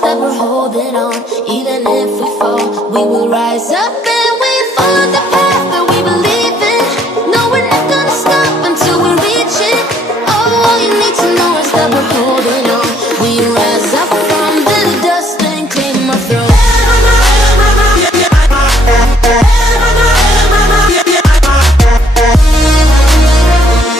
that we're holding on.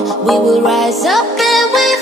Is one family in a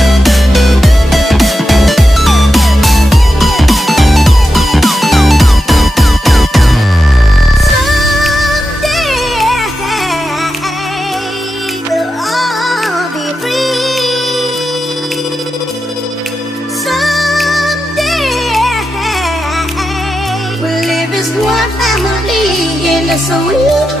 sweet harmony.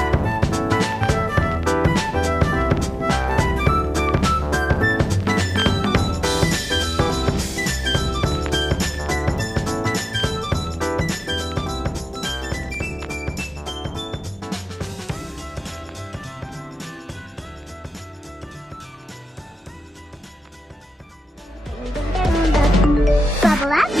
Up.